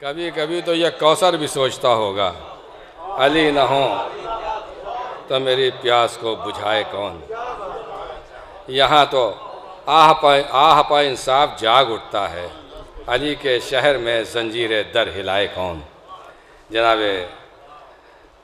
کبھی کبھی تو یہ کوثر بھی سوچتا ہوگا، علی نہ ہوں تو میری پیاس کو بجھائے کون؟ یہاں تو آہ پا آہ پا انصاف جاگ اٹھتا ہے۔ علی کے شہر میں زنجیر در ہلائے کون؟ جناب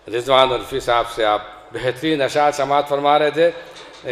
رضوان الفی صاحب سے آپ بہترین اشعار سماعت فرما رہے تھے۔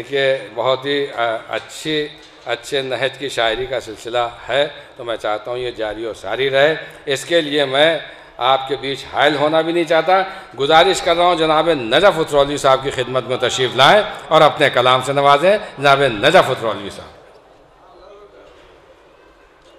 کہ بہت ہی اچھی اچھے نہج کی شاعری کا سلسلہ ہے، تو میں چاہتا ہوں یہ جاری و ساری رہے۔ اس کے لیے میں آپ کے بیچ حائل ہونا بھی نہیں چاہتا۔ گزارش کر رہا ہوں جناب نجف اترولوی صاحب کی خدمت میں تشریف لائیں اور اپنے کلام سے نوازیں۔ جناب نجف اترولوی صاحب۔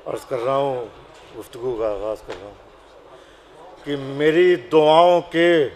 عرض کر رہا ہوں، گفتگو کا آغاز کر رہا ہوں کہ میری دعاؤں کے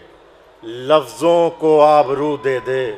لفظوں کو آبرو دے دے۔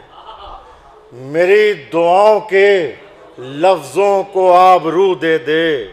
میری دعاؤں کے لفظوں کو آبرو دے دے۔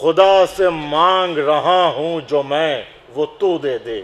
خدا سے مانگ رہا ہوں جو میں، وہ تو دے دے۔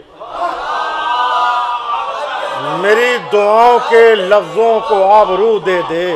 میری دعاؤں کے لفظوں کو آبرو دے دے۔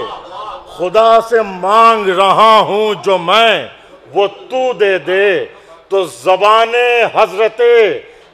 خدا سے مانگ رہا ہوں جو میں، وہ تو دے دے۔ تو زبان حضرت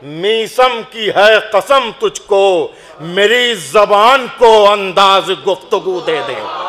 میسم کی ہے قسم تجھ کو، میری زبان کو انداز گفتگو دے دے۔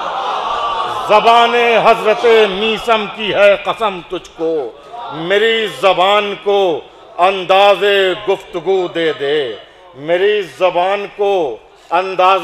زبان حضرت میسم کی ہے قسم تجھ کو؟ میری زبان کو انداز گفتگو دے دے۔ میری زبان کو انداز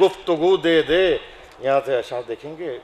گفتگو دے دے۔ یہاں سے اشعار دیکھیں گے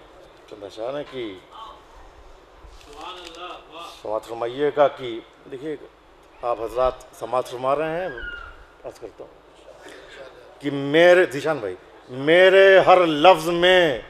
چند اشعار ہیں کہ سماعت فرمائیے گا کہ دیکھیے آپ حضرات سماعت فرما رہے ہیں۔ عرض کرتا ہوں کہ میرے ذیشان بھائی، میرے ہر لفظ میں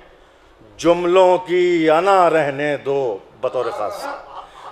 جملوں کی انا رہنے دو بطور خاص۔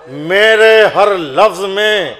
میرے ہر لفظ میں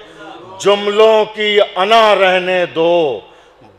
جملوں کی انا رہنے دو۔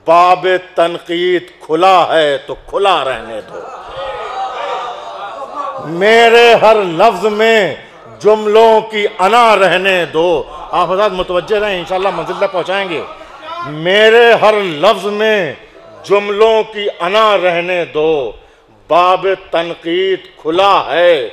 باب تنقید کھلا ہے تو کھلا رہنے دو۔ میرے ہر لفظ میں جملوں کی انا رہنے دو۔ آپ حضرات متوجہ رہیں، انشاءاللہ منزل تک پہنچائیں گے۔ میرے ہر لفظ میں جملوں کی انا رہنے دو۔ باب تنقید کھلا ہے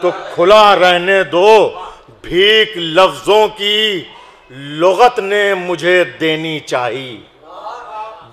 تو کھلا رہنے دو۔ بھیک لفظوں کی لغت نے مجھے دینی چاہی۔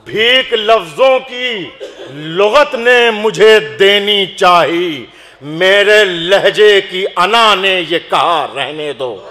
بھیک لفظوں کی لغت نے مجھے دینی چاہی۔ میرے لہجے کی انا نے یہ کہا رہنے دو۔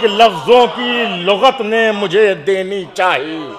بھیک لفظوں کی لغت نے مجھے دینی چاہی۔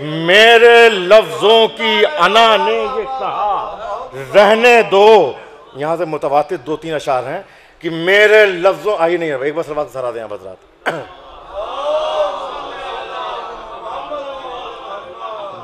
میرے لفظوں کی انا نے یہ کہا۔ رہنے دو۔ یہاں سے متواتر دو تین اشعار ہیں کہ میرے لفظوں آئی نہیں ہے ایک بار سلوات سرا دیں حضرات۔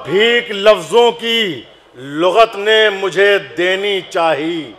بھیک لفظوں کی لغت نے مجھے دینی چاہی۔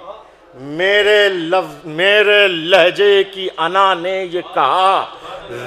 میرے لفظ میرے لہجے کی انا نے یہ کہا۔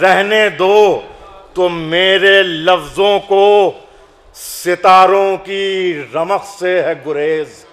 رہنے دو، تو میرے لفظوں کو ستاروں کی رمق سے ہے گریز۔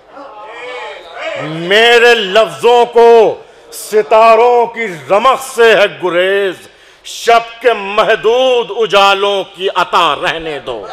میرے لفظوں کو ستاروں کی رمق سے ہے گریز۔ شب کے محدود اجالوں کی عطا رہنے دو۔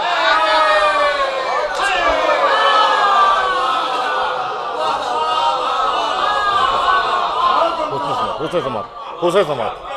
حسن سماعت حسن سماعت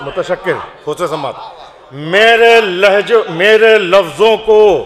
متشکر، حسن سماعت۔ میرے لہج میرے لفظوں کو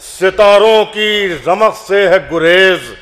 ستاروں کی رمق سے ہے گریز۔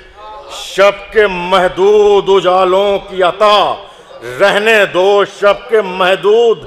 شب کے محدود اجالوں کی عطا، رہنے دو، شب کے محدود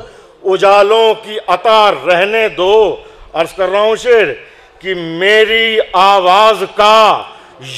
اجالوں کی عطا، رہنے دو۔ عرض کر رہا ہوں شیر کہ میری آواز کا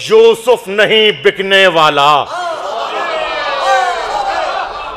یوسف نہیں بکنے والا۔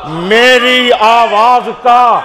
میری آواز کا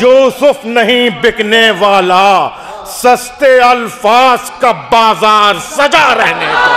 یوسف نہیں بکنے والا، سستے الفاظ کا بازار سجا رہنے دو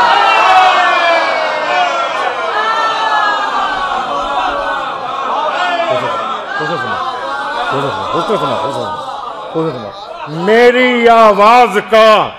میری آواز کا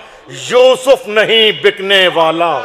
یوسف نہیں بکنے والا۔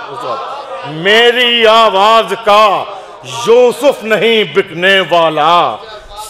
میری آواز کا یوسف نہیں بکنے والا۔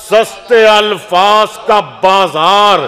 سستے الفاظ کا بازار،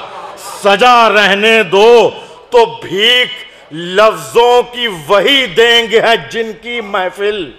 سجا رہنے دو۔ تو بھیک لفظوں کی وہی دیں گے ہے جن کی محفل۔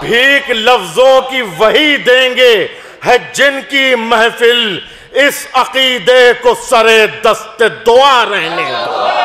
بھیک لفظوں کی وہی دیں گے ہے جن کی محفل۔ اس عقیدے کو سرے دست دعا رہنے دو۔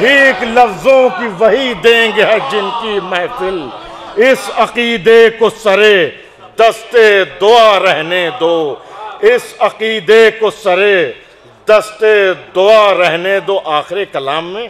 بھیک لفظوں کی وہی دیں گے جن کی محفل۔ اس عقیدے کو سرے دست دعا رہنے دو۔ اس عقیدے کو سرے دست دعا رہنے دو۔ آخر کلام میں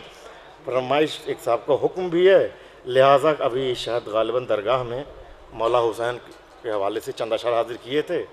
فرمائش ایک صاحب کا حکم بھی ہے۔ لہٰذا ابھی شاید غالباً درگاہ میں مولا حسین کے حوالے سے چند اشعار حاضر کیے تھے۔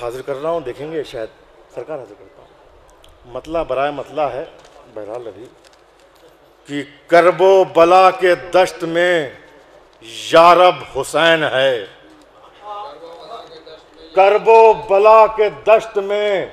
حاضر کر رہا ہوں، دیکھیں گے، شاید سرکار حاضر کرتا ہوں مطلع برائے مطلع ہے۔ بہرحال ابھی، کہ کرب و بلا کے دشت میں یارب حسین ہے۔ کرب و بلا کے دشت میں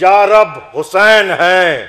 یارب حسین ہے۔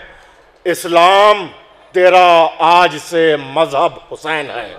اسلام تیرا آج سے مذہب حسین ہے۔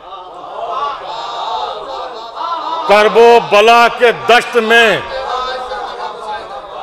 کرب و بلا کے دشت میں،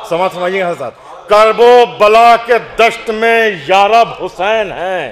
سماعت فرمائیے گا حضرت۔ کرب و بلا کے دشت میں یارب حسین ہے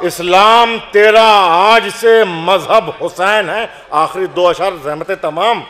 اسلام تیرا آج سے مذہب حسین ہے۔ آخری دو اشار زحمت تمام۔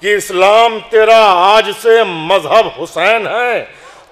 کہ اسلام تیرا آج سے مذہب حسین ہے۔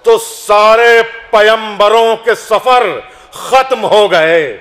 تو سارے پیمبروں کے سفر ختم ہو گئے۔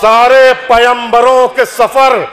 سارے پیمبروں کے سفر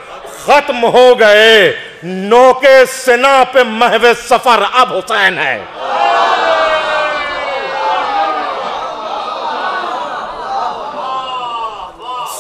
ختم ہو گئے۔ نو کے سنا پہ محو سفر اب حسین ہے۔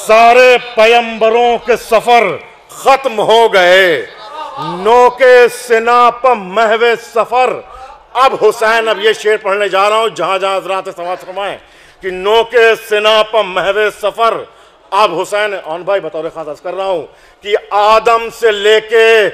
سارے پیمبروں کے سفر ختم ہو گئے۔ نو کے سنا پہ محو سفر۔ اب حسین، اب یہ شعر پڑھنے جا رہا ہوں۔ جہاں جہاں حضرات سماعت فرمائیں کہ نو کے سنا پہ محو سفر۔ اب حسین آن بھائی، بطور خاص عرض کر رہا ہوں کہ آدم سے لے کے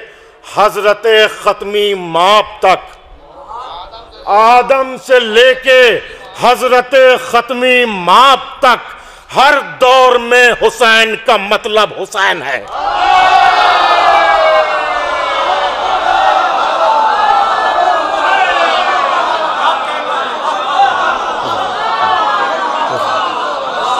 حضرت ختمی ماپ تک۔ آدم سے لے کے حضرت ختمی ماپ تک۔ ہر دور میں حسین کا مطلب حسین ہے۔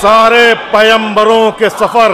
سارے پیمبروں کے سفر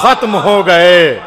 ختم ہو گئے۔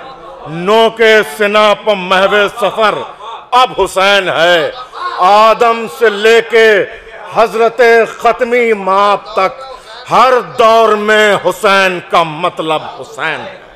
نو کے سنا پہ محو سفر۔ اب حسین ہے۔ آدم سے لے کے حضرت ختمی ماپ تک ہر دور میں حسین کا مطلب حسین ہے۔